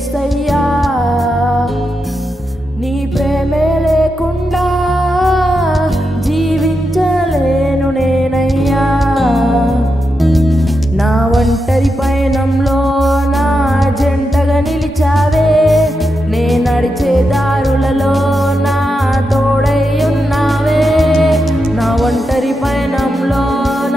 gostaria é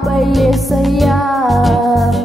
apa yang sayang